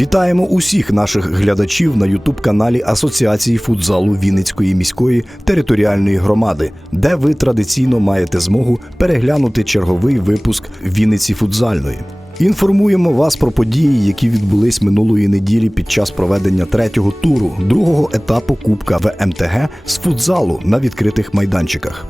Вітаємо усіх наших глядачів на Ютуб-каналі Асоціації футзалу Вінницької міської територіальної громади, де ви традиційно маєте змогу переглянути черговий випуск Вінниці футзальної. Інформуємо вас про події, які відбулись минулої неділі під час проведення третього туру другого етапу Кубка ВМТГ з футзалу на відкритих майданчиках.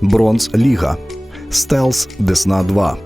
Бронз Ліга Стелс Десна 2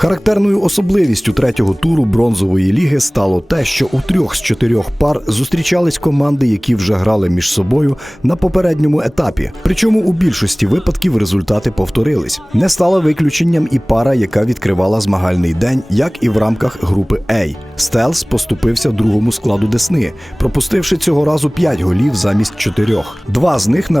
Характерною особливістю третього туру бронзової ліги стало те, що у трьох з чотирьох пар зустрічались команди, які вже грали між собою на попередньому етапі. Причому у більшості випадків результати повторились. Не стала виключенням і пара, яка відкривала змагальний день, як і в рамках групи А. Стелс поступився другому складу Десни, пропустивши цього разу 5 голів замість чотирьох. Два з них на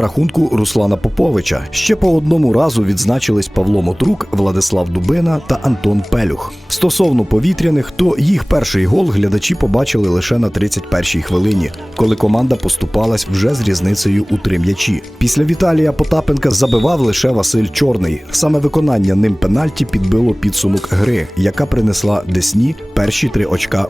рахунку Руслана Поповича. Ще по одному разу відзначились Павло Мотрук, Владислав Дубина та Антон Пелюх. Стосовно повітряних, то їх перший гол глядачі побачили лише на 31-й хвилині, коли команда поступалась вже з різницею у три м'ячі. Після Віталія Потапенка забивав лише Василь Чорний. Саме виконання ним пенальті підбило підсумок гри, яка принесла Десні перші три очка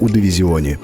у дивізіоні.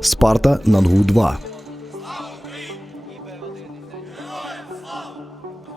Спарта Нангу 2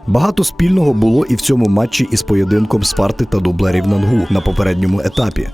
Багато спільного було і в цьому матчі із поєдинком Спарти та дублерів Нангу на попередньому етапі.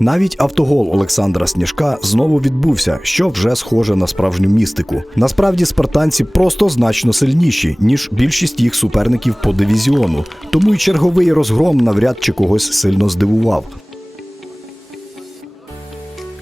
Навіть автогол Олександра Сніжка знову відбувся, що вже схоже на справжню містику. Насправді спартанці просто значно сильніші, ніж більшість їх суперників по дивізіону, тому й черговий розгром навряд чи когось сильно здивував.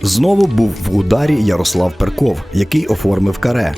Знову був в ударі Ярослав Перков, який оформив каре.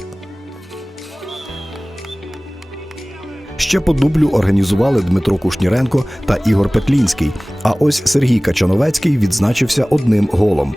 Ще по дублю організували Дмитро Кушніренко та Ігор Петлінський. А ось Сергій Качановецький відзначився одним голом.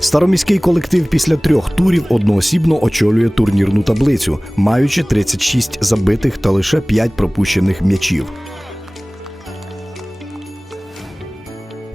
Староміський колектив після трьох турів одноосібно очолює турнірну таблицю, маючи 36 забитих та лише 5 пропущених м'ячів.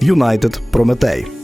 Юнайтед Прометей.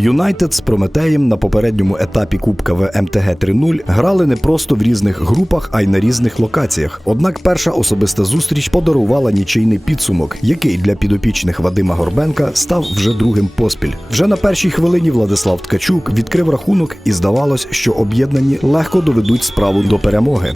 Юнайтед з Прометеєм на попередньому етапі Кубка ВМТГ 3-0 грали не просто в різних групах, а й на різних локаціях. Однак перша особиста зустріч подарувала нічийний підсумок, який для підопічних Вадима Горбенка став вже другим поспіль. Вже на першій хвилині Владислав Ткачук відкрив рахунок, і здавалось, що об'єднані легко доведуть справу до перемоги.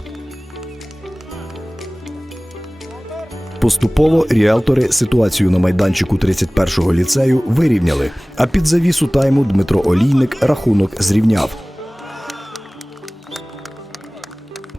Поступово ріелтори ситуацію на майданчику 31-го ліцею вирівняли, а під завісу тайму Дмитро Олійник рахунок зрівняв.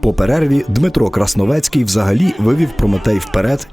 По перерві Дмитро Красновецький взагалі вивів Прометей вперед.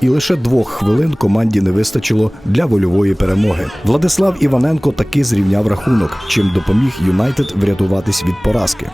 І лише двох хвилин команді не вистачило для вольової перемоги. Владислав Іваненко таки зрівняв рахунок, чим допоміг Юнайтед врятуватись від поразки.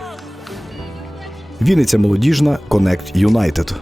Вінниця молодіжна Connect Юнайтед.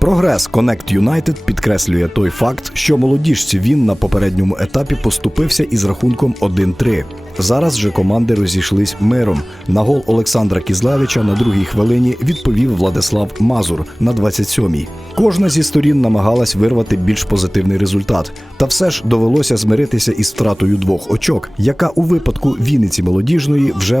Прогрес Connect United підкреслює той факт, що молодіжці він на попередньому етапі поступився із рахунком 1-3. Зараз же команди розійшлись миром. На гол Олександра Кізлевича на другій хвилині відповів Владислав Мазур на 27-й. Кожна зі сторін намагалась вирвати більш позитивний результат, та все ж довелося змиритися із втратою двох очок, яка у випадку Вінниці молодіжної вже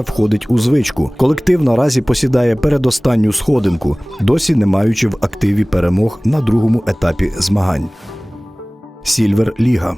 входить у звичку. Колектив наразі посідає передостанню сходинку, досі не маючи в активі перемог на другому етапі змагань. Сільвер Ліга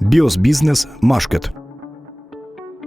Біос Бізнес Машкет.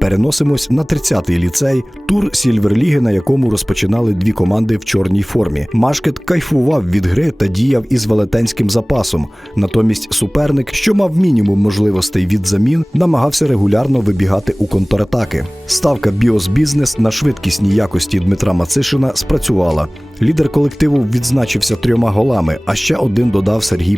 Переносимось на 30-й ліцей, тур Сільверліги, на якому розпочинали дві команди в чорній формі. Машкет кайфував від гри та діяв із велетенським запасом. Натомість суперник, що мав мінімум можливостей від замін, намагався регулярно вибігати у контратаки. Ставка Біос Бізнес на швидкісні якості Дмитра Мацишина спрацювала. Лідер колективу відзначився трьома голами, а ще один додав Сергій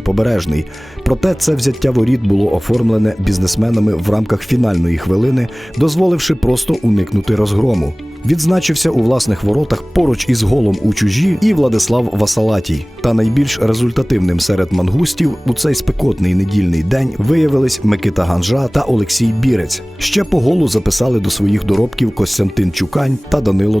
Побережний. Проте це взяття воріт було оформлене бізнесменами в рамках фінальної хвилини, дозволивши просто уникнути розгрому. Відзначився у власних воротах поруч із голом у чужі і Владислав Васалатій. Та найбільш результативним серед мангустів у цей спекотний недільний день виявились Микита Ганжа та Олексій Бірець. Ще по голу записали до своїх доробків Костянтин Чукань та Данило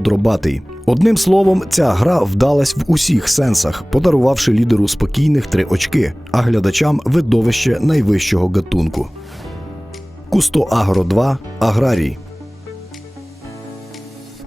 Дробатий. Одним словом, ця гра вдалась в усіх сенсах, подарувавши лідеру спокійних три очки, а глядачам видовище найвищого гатунку. Кусто Агро 2 Аграрій.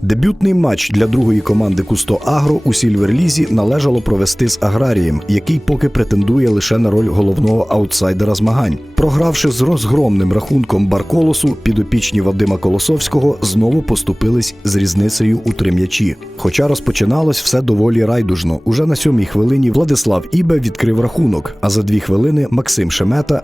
Дебютний матч для другої команди Кусто Агро у Сільверлізі належало провести з Аграрієм, який поки претендує лише на роль головного аутсайдера змагань. Програвши з розгромним рахунком Барколосу, підопічні Вадима Колосовського знову поступились з різницею у три м'ячі. Хоча розпочиналось все доволі райдужно. Уже на сьомій хвилині Владислав Ібе відкрив рахунок, а за дві хвилини Максим Шемета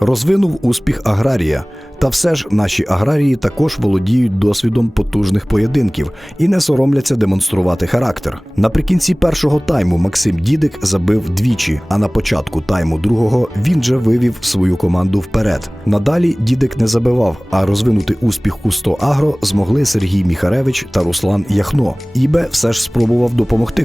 розвинув успіх Аграрія. Та все ж наші аграрії також володіють досвідом потужних поєдинків і не соромляться демонструвати характер. Наприкінці першого тайму Максим Дідик забив двічі, а на початку тайму другого він же вивів свою команду вперед. Надалі Дідик не забивав, а розвинути успіх у 100 агро змогли Сергій Міхаревич та Руслан Яхно. Ібе все ж спробував допомогти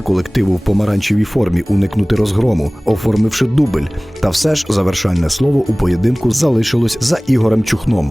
колективу в помаранчевій формі уникнути розгрому, оформивши дубль. Та все ж завершальне слово у поєдинку залишилось за Ігорем Чухном.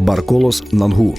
Барколос Нангу.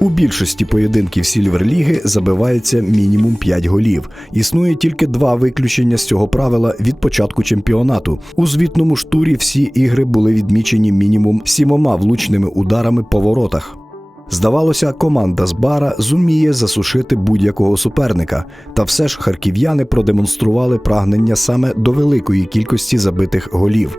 У більшості поєдинків Сільверліги забивається мінімум 5 голів. Існує тільки два виключення з цього правила від початку чемпіонату. У звітному штурі всі ігри були відмічені мінімум сімома влучними ударами по воротах. Здавалося, команда з бара зуміє засушити будь-якого суперника, та все ж харків'яни продемонстрували прагнення саме до великої кількості забитих голів,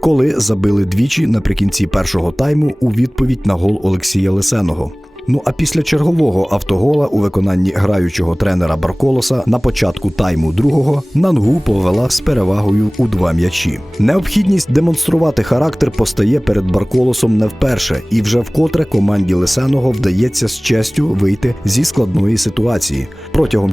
коли забили двічі наприкінці першого тайму у відповідь на гол Олексія Лисеного. Ну а після чергового автогола у виконанні граючого тренера Барколоса на початку тайму другого Нангу повела з перевагою у два м'ячі. Необхідність демонструвати характер постає перед Барколосом не вперше, і вже вкотре команді Лисеного вдається з честю вийти зі складної ситуації. Протягом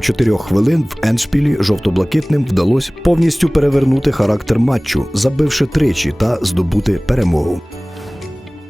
чотирьох хвилин в Еншпілі жовто-блакитним вдалося повністю перевернути характер матчу, забивши тричі та здобути перемогу.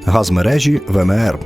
Газмережі ВМР.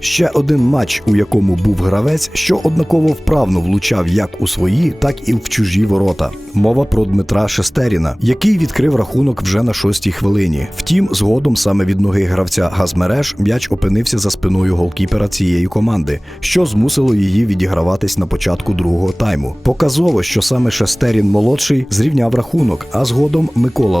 Ще один матч, у якому був гравець, що однаково вправно влучав як у свої, так і в чужі ворота. Мова про Дмитра Шестеріна, який відкрив рахунок вже на шостій хвилині. Втім, згодом саме від ноги гравця Газмереж м'яч опинився за спиною голкіпера цієї команди, що змусило її відіграватись на початку другого тайму. Показово, що саме Шестерін молодший зрівняв рахунок, а згодом Микола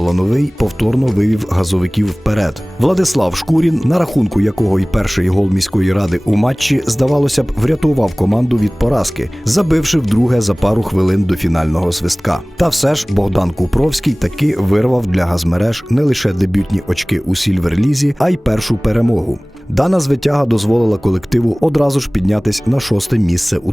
Лановий повторно вивів газовиків вперед. Владислав Шкурін, на рахунку якого і перший гол міської ради у матчі, здавалося б, врятував команду від поразки, забивши вдруге за пару хвилин до фінального свистка. Та все ж Богдан Купровський таки вирвав для газмереж не лише дебютні очки у Сільверлізі, а й першу перемогу. Дана звитяга дозволила колективу одразу ж піднятись на шосте місце у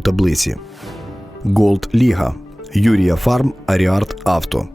таблиці. Голд Ліга. Юрія Фарм, Аріарт Авто.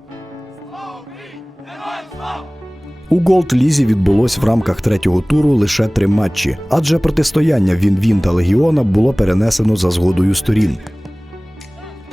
У Голд Лізі відбулось в рамках третього туру лише три матчі, адже протистояння Він-Він та Легіона було перенесено за згодою сторін.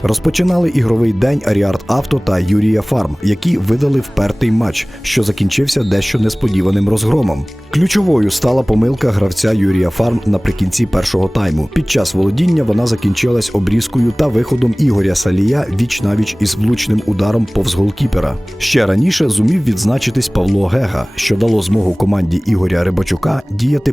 Розпочинали ігровий день Аріарт Авто та Юрія Фарм, які видали впертий матч, що закінчився дещо несподіваним розгромом. Ключовою стала помилка гравця Юрія Фарм наприкінці першого тайму. Під час володіння вона закінчилась обрізкою та виходом Ігоря Салія віч навіч із влучним ударом повз голкіпера. Ще раніше зумів відзначитись Павло Гега, що дало змогу команді Ігоря Рибачука діяти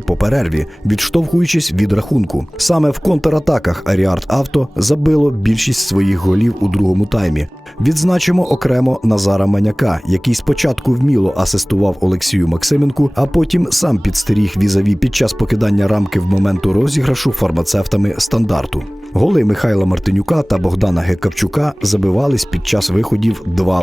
по перерві, відштовхуючись від рахунку. Саме в контратаках Аріарт Авто забило більшість своїх голів у другому таймі. Відзначимо окремо Назара Маняка, який спочатку вміло асистував Олексію Максименку, а потім сам підстеріг візаві під час покидання рамки в моменту розіграшу фармацевтами стандарту. Голи Михайла Мартинюка та Богдана Гекавчука забивались під час виходів 2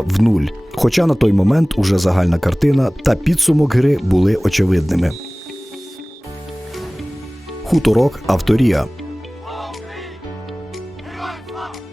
в 0. Хоча на той момент уже загальна картина та підсумок гри були очевидними. Хуторок Авторія.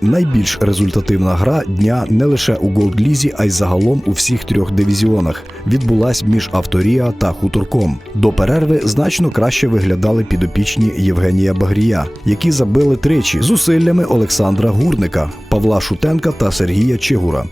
Найбільш результативна гра дня не лише у Голдлізі, а й загалом у всіх трьох дивізіонах відбулась між Авторія та Хуторком. До перерви значно краще виглядали підопічні Євгенія Багрія, які забили тричі зусиллями Олександра Гурника, Павла Шутенка та Сергія Чигура.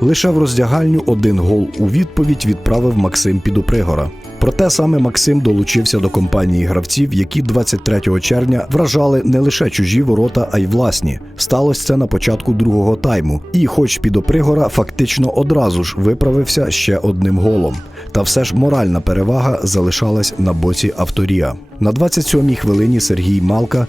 Лише в роздягальню один гол у відповідь відправив Максим Підопригора. Проте саме Максим долучився до компанії гравців, які 23 червня вражали не лише чужі ворота, а й власні. Сталося це на початку другого тайму. І, хоч підопригора фактично одразу ж виправився ще одним голом. Та все ж моральна перевага залишалась на боці авторія. На 27-й хвилині Сергій Малка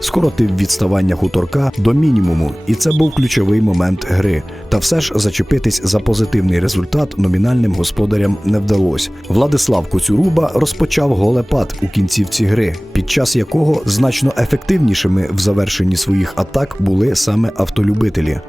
скоротив відставання хуторка до мінімуму, і це був ключовий момент гри. Та все ж зачепитись за позитивний результат номінальним господарям не вдалося. Владислав Коцюруба розпочав голепад у кінцівці гри, під час якого значно ефективнішими в завершенні своїх атак були саме автолюбителі.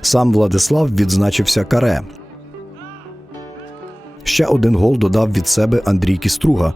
Сам Владислав відзначився каре. Ще один гол додав від себе Андрій Кіструга,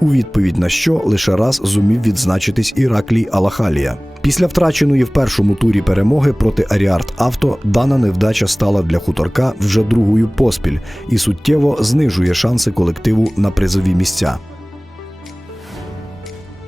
у відповідь на що лише раз зумів відзначитись Іраклій Алахалія. Після втраченої в першому турі перемоги проти Аріарт Авто дана невдача стала для хуторка вже другою поспіль і суттєво знижує шанси колективу на призові місця.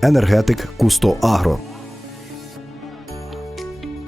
Енергетик Кусто Агро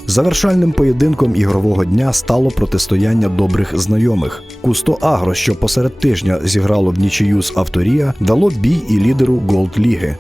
Завершальним поєдинком ігрового дня стало протистояння добрих знайомих. Кусто Агро, що посеред тижня зіграло в нічию з авторія, дало бій і лідеру Голд Ліги.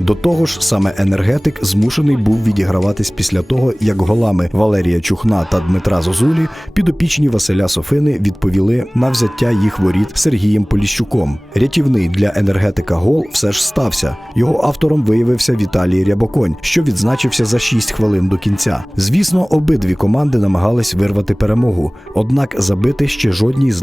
До того ж, саме енергетик змушений був відіграватись після того, як голами Валерія Чухна та Дмитра Зозулі підопічні Василя Софини відповіли на взяття їх воріт Сергієм Поліщуком. Рятівний для енергетика гол все ж стався. Його автором виявився Віталій Рябоконь, що відзначився за 6 хвилин до кінця. Звісно, обидві команди намагались вирвати перемогу, однак забити ще жодній з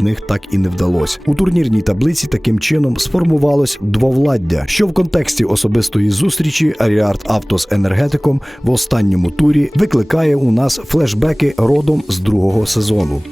них так і не вдалося. У турнірній таблиці таким чином сформувалось двовладдя, що в контексті особистої зустрічі Аріарт Авто з енергетиком в останньому турі викликає у нас флешбеки родом з другого сезону.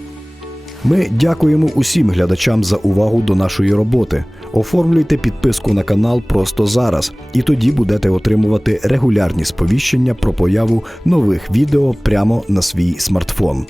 Ми дякуємо усім глядачам за увагу до нашої роботи. Оформлюйте підписку на канал просто зараз, і тоді будете отримувати регулярні сповіщення про появу нових відео прямо на свій смартфон.